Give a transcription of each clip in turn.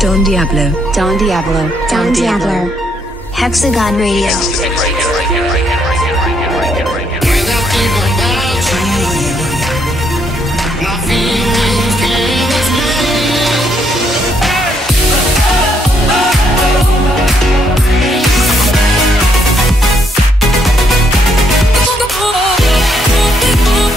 Don Diablo. Don Diablo. Don Diablo. Hexagon Radio.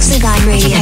Hexagon Radio.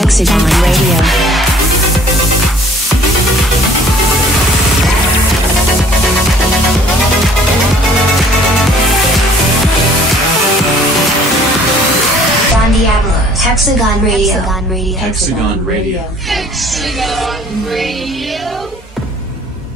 Don Diablo's Hexagon Radio. Hexagon Radio. Hexagon Radio. Hexagon Radio.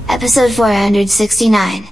Episode 469.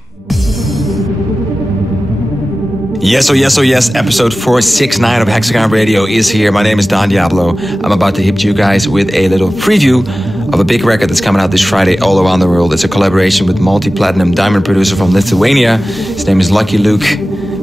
Yes, oh yes, oh yes, episode 469 of Hexagon Radio is here. My name is Don Diablo. I'm about to hit you guys with a little preview of a big record that's coming out this Friday all around the world. It's a collaboration with multi-platinum diamond producer from Lithuania. His name is Lucky Luke.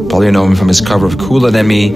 Probably you know him from his cover of Cooler Than Me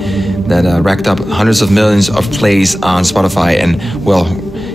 that uh, racked up hundreds of millions of plays on Spotify. And well,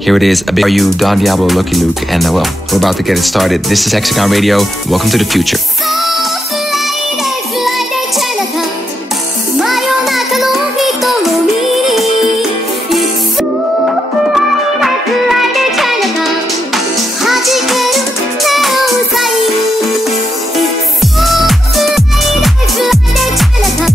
here it is. A big are you, Don Diablo, Lucky Luke. And uh, well, we're about to get it started. This is Hexagon Radio. Welcome to the future.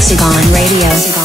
Hexagon Radio.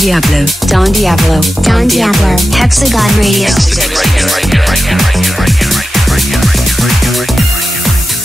Don Diablo. Don Diablo. Hexagon Radio.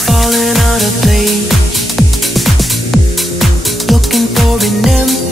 Falling out of place. Looking for an empty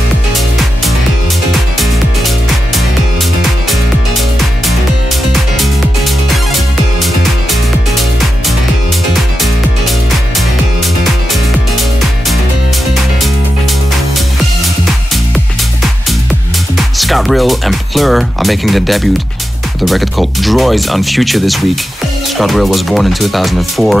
are making their debut with a record called Droids on Future this week. Scott Rill was born in 2004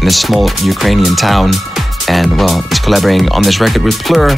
in a small Ukrainian town and, well, he's collaborating on this record with Plur.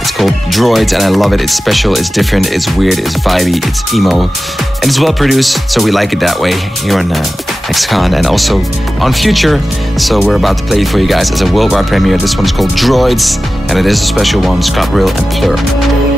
It's called Droids and I love it. It's special, it's different, it's weird, it's vibey, it's emo, and it's well produced, so we like it that way here on uh, Hexagon and also on Future. So we're about to play it for you guys as a worldwide premiere. This one is called Droids and it is a special one, Scott Rill and Plur.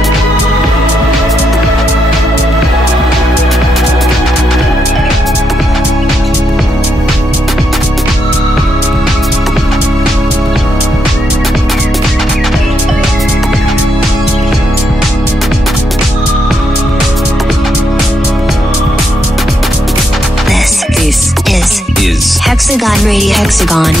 Radio.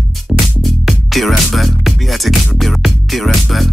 Dear Rapper, we had to get dear, dear Rapper.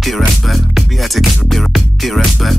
Dear Rapper, we had to get dear, dear Rapper.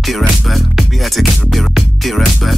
Dear Rapper, we had to get dear, dear Rapper.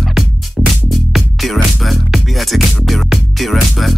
Dear Rapper, we had to get dear, dear Rapper.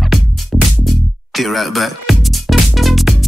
Dear Rapper.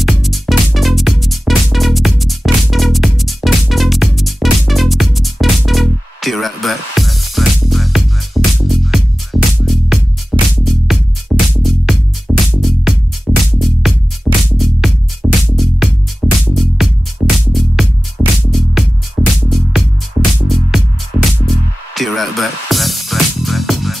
back, back, back, back, back, back.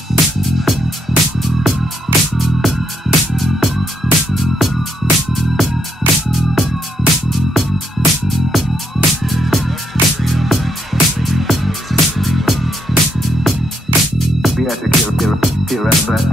Be at the kill, kill, kill right back.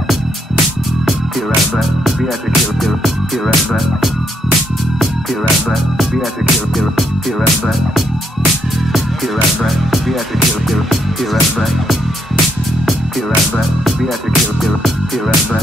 Kill right back. Be at the kill, kill, kill right back. Kill right back. Be at the kill, kill, kill right back. Feel that breath. We have to kill, kill. Feel that breath. Feel that breath. We have to kill, kill. Feel that breath.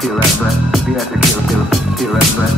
Feel that breath. We have to kill, kill. Feel that breath.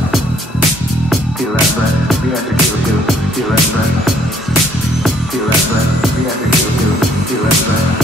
Feel that breath. We have to kill, kill. Feel that breath. Feel that breath. We have to kill, kill. Feel that breath.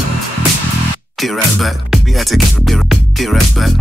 Feel that breath. We have to kill, kill. Feel that breath.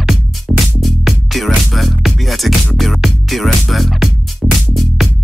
Feel that breath. We have to kill, kill. Feel that breath.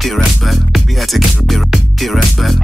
Dear right back, we had to get dear, dear right back.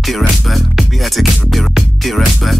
Dear right back, we had to get dear, dear right back.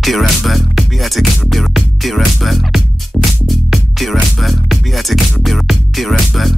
Dear right back, we had to get dear, dear right back. Dear right back, we had to get dear, dear right back.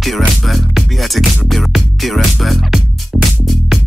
Dear right back, we had to get dear, dear right back.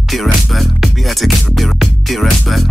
Dear right back, we had to get dear, dear right back.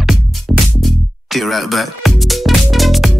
Dear right back.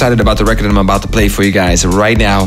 excited about the record I'm about to play for you guys right now.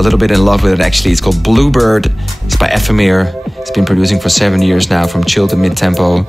A little bit in love with it actually. It's called Bluebird. It's by Ephemer. It's been producing for seven years now from chill to mid tempo.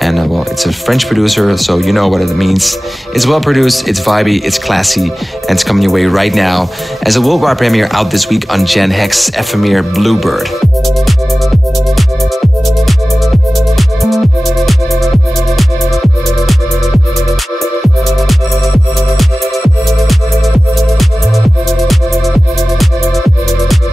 And uh, well, it's a French producer, so you know what it means. It's well produced, it's vibey, it's classy, and it's coming your way right now as a worldwide premiere out this week on Gen Hex Ephemer Bluebird.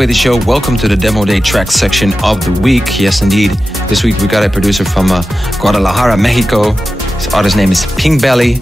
Halfway the show. Welcome to the demo day track section of the week. Yes, indeed. This week we got a producer from uh, Guadalajara, Mexico. His artist name is Pink Belly.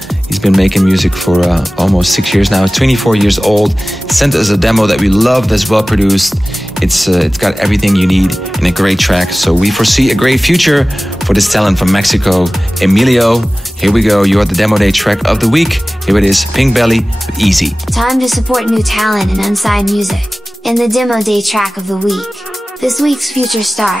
He's been making music for uh, almost six years now. 24 years old. Sent us a demo that we love. That's well produced. It's uh, it's got everything you need in a great track. So we foresee a great future for this talent from Mexico, Emilio. Here we go. You are the demo day track of the week. Here it is, Pink Belly, Easy. Time to support new talent and unsigned music. In the demo day track of the week, this week's future star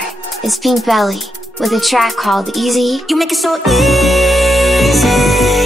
is Pink Belly with a track called Easy. You make it so easy.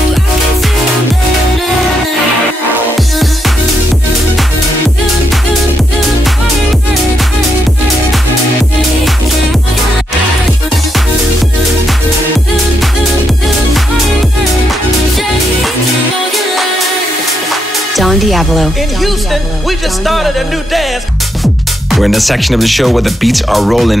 section of the show where the beats are rolling.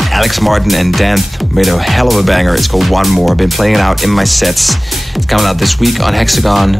Alex Martin and Danth made a hell of a banger. It's called One More. I've been playing it out in my sets. It's coming out this week on Hexagon.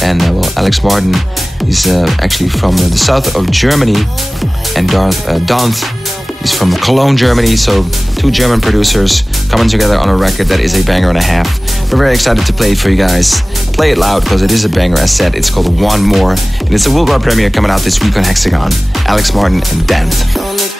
And uh, well, Alex Martin is uh, actually from the south of Germany, and Darth uh, Danth is from Cologne, Germany. So two German producers coming together on a record that is a banger and a half. We're very excited to play it for you guys. Play it loud because it is a banger, as said. It's called One More, and it's a worldwide premiere coming out this week on Hexagon. Alex Martin and Dent.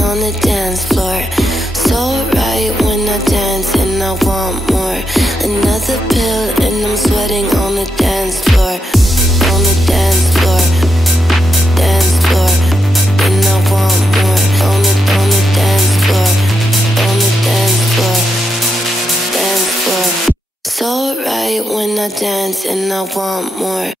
and I want more.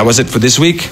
That was it for this week.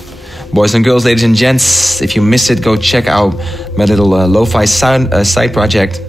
Boys and girls, ladies and gents, if you missed it, go check out my little uh, lo-fi uh, side project.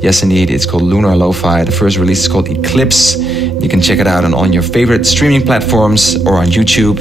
Yes, indeed, it's called Lunar Lo-Fi. The first release is called Eclipse. You can check it out on, on your favorite streaming platforms or on YouTube.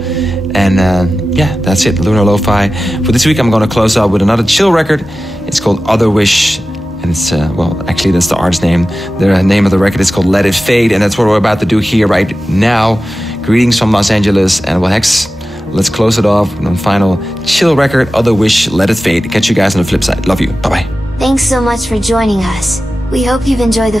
And uh, yeah, that's it, Lunar Lo-Fi. For this week, I'm going to close out with another chill record. It's called Other Wish. And it's, uh, well, actually, that's the artist name. The name of the record is called Let It Fade. And that's what we're about to do here right now. Greetings from Los Angeles. And well, hex, let's close it off with a final chill record, Other Wish, Let It Fade. Catch you guys on the flip side. Love you. Bye bye. Thanks so much for joining us. We hope you've enjoyed the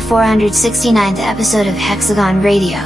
469th episode of Hexagon Radio.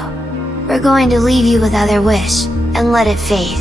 We're going to leave you with Other Wish, and let it fade.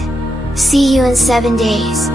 See you in seven days.